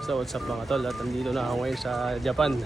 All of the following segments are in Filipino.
So what's up mga tol. At nandito na ako ngayon sa Japan.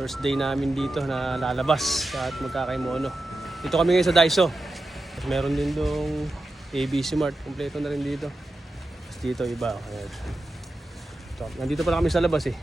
First day namin dito na lalabas at magkakaimono. Dito kami ngayon sa Daiso. Tapos Meron din dong ABC Mart, kumpleto na rin dito. Tapos dito iba. Ayan. So, nandito pa lang kami sa labas eh.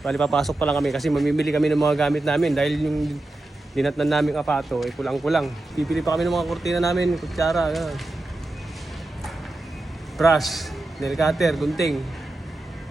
Bali papasok pa lang kami kasi mamimili kami ng mga gamit namin. Dahil yung dinatnan namin kapato eh kulang-kulang. Pipili pa kami ng mga kurtina namin, kutsara, gano'n. Brush, nail cutter, gunting.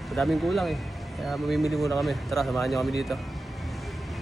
Madaming kulang eh. Kaya mamimili muna kami. Tara, samahan niyo kami dito.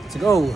Let's go!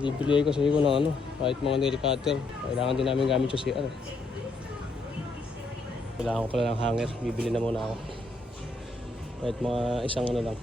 Bibili ko sa iyo ng ano, kahit mga nail cutter. Kailangan din namin gamit sa CR. Kailangan ko pala ng hanger. Bibili na muna ako. Kahit mga isang ano lang.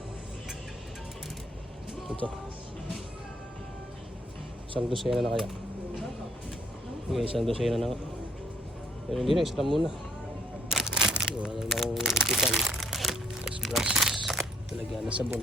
Ito. Isang dosena na kaya. Okay, isang dosena na nga. Pero hindi na, isa lang muna. Wala na akong ipitan. Tapos brush. Talagyan na sabon.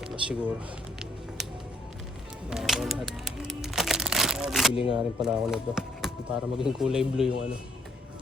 Tapos siguro. Nakakaw lahat. Ah, bibili nga rin pala ako nito. Para maging kulay blue yung ano.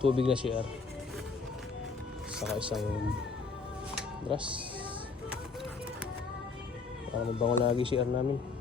Tubig na CR. Saka isang brush. Para mabango lagi CR namin.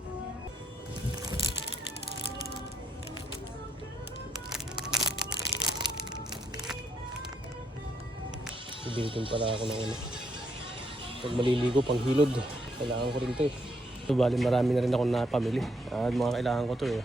Bibili pala ako ng ano. Pag maliligo, pang hilod. Kailangan ko rin to eh. So, bali marami na rin ako napamili. At mga kailangan ko to eh.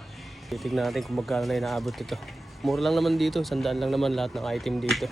Titignan natin kung magkano na inaabot ito. Mura lang naman dito. Sandaan lang naman lahat ng item dito.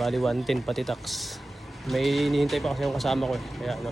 Bali 110 pati tax. May hinihintay pa kasi yung kasama ko eh. Kaya ano,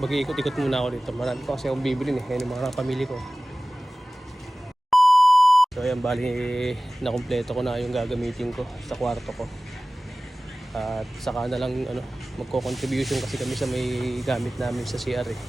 mag-iikot-ikot muna ako dito. Marami pa kasi akong bibili eh. Yan yung mga pamili ko. So ayan, bali nakumpleto ko na yung gagamitin ko sa kwarto ko. At saka na lang ano, magko-contribution kasi kami sa may gamit namin sa CR eh.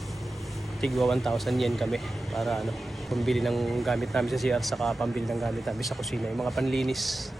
Tigwa 1,000 yen kami para ano, pambili ng gamit namin sa CR saka pambili ng gamit namin sa kusina, yung mga panlinis.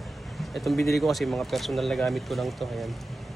Itong binili ko kasi mga personal na gamit ko lang to, ayan.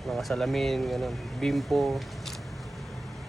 Mga salamin, ganun, bimpo,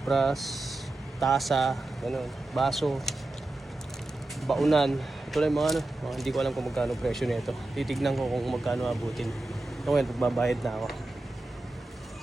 brush, tasa, ganun, baso, baunan. Ito lang mga ano, mga hindi ko alam kung magkano presyo nito. Titignan ko kung magkano abutin. So ngayon, magbabayad na ako.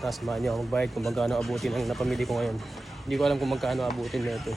Tapos samahan niyo ako magbayad kung magkano abutin ang napamili ko ngayon. Hindi ko alam kung magkano abutin nito.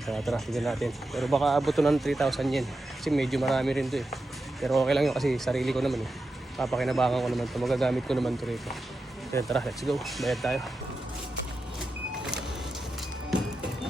Kaya tara, tignan natin. Pero baka abot to ng 3,000 yen. Kasi medyo marami rin to eh. Pero okay lang yun kasi sarili ko naman eh. Papakinabangan ko naman to. Magagamit ko naman to rito. Kaya tara, let's go. Bayad tayo.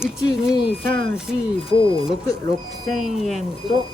1234566,000円と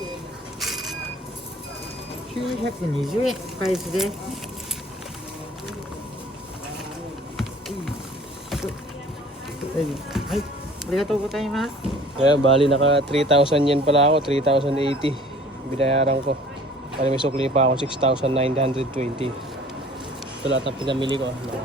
920円返しです。はい。ありがとうございます。Kaya yeah, bali naka 3,000 yen pala ako, 3,080. Binayaran ko. Para may sukli pa ako, 6,920. Ito lahat ang pinamili ko. Mga,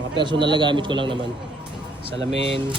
mga personal na gamit ko lang naman. Salamin,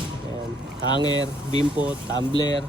hanger, bimpo, tumbler,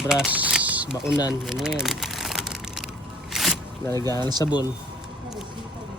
brush, baunan, yun mo yan. Nalagahan sabon.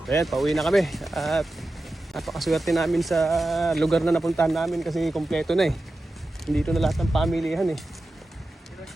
Ayan, pauwi na kami. At napakaswerte namin sa lugar na napuntahan namin kasi kompleto na eh. Dito na lahat ng pamilihan eh.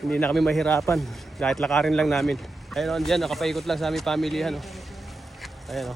Hindi na kami mahirapan. Kahit lakarin lang namin. Ayun o, dyan, nakapaikot lang sa aming pamilihan. Oh. Ayan o.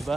Diba?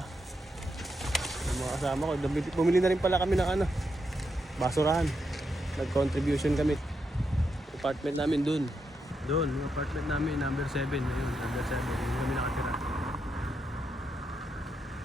Yung mga kasama ko. Bumili na rin pala kami ng ano. Basurahan. Nag-contribution kami. Apartment namin dun. Doon, yung apartment namin, number 7. Ayun, number 7. Yung kami nakatira.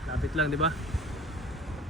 Lapit lang, di ba?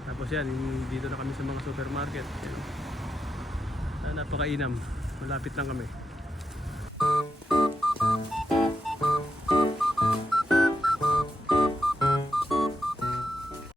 Tapos yan, dito na kami sa mga supermarket. Ayun. Ah, napakainam. Malapit lang kami.